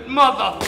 mother.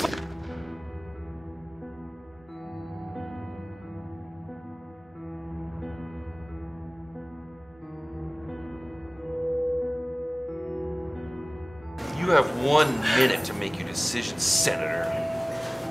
You have one minute to make your decision, Senator.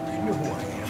You know who I am.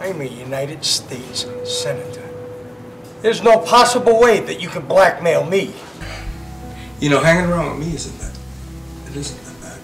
I'm a United States Senator. There's no possible way that you can blackmail me. You know, hanging around with me isn't that. It isn't that bad.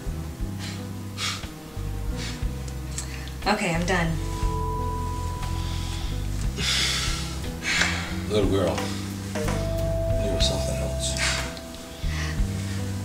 Okay, I'm done. Little girl, you were something else.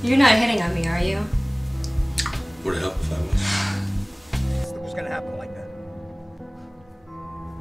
You're not hitting on me, are you? Would it help if I was? It was gonna happen like that.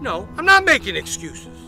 No, I'm not making excuses.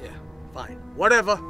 Yeah, fine. Whatever.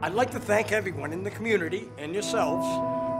I'd like to thank everyone in the community and yourselves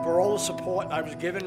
for all the support I was given.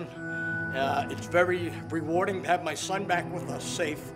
Uh, it's very rewarding to have my son back with us safe.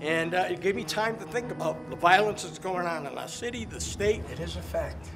And uh, it gave me time to think about the violence that's going on in our city, the state. It is a fact.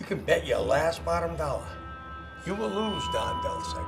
You can bet your last bottom dollar. You will lose, Don Del Seguin.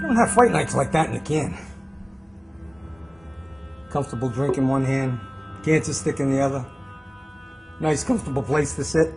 You don't have fight nights like that in the can. Comfortable drink in one hand, cancer stick in the other. Nice, comfortable place to sit.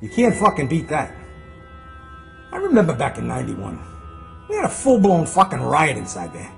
You can't fucking beat that. I remember back in 91. We had a full blown fucking riot inside there.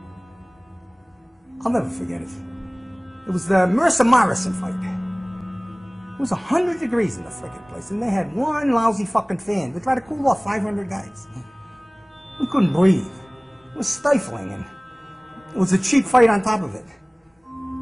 I'll never forget it. It was the Mercer Morrison fight. It was 100 degrees in the friggin' place, and they had one lousy fucking fan to try to cool off 500 guys. We couldn't breathe. It was stifling, and it was a cheap fight on top of it.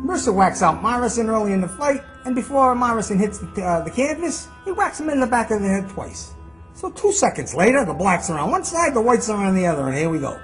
Mercer whacks out Morrison early in the fight, and before Morrison hits the, uh, the canvas, he whacks him in the back of the head twice. So two seconds later, the blacks are on one side, the whites are on the other, and here we go.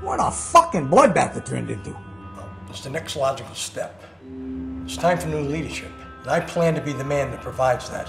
What a fucking bloodbath it turned into. It's the next logical step. It's time for new leadership, and I plan to be the man that provides that.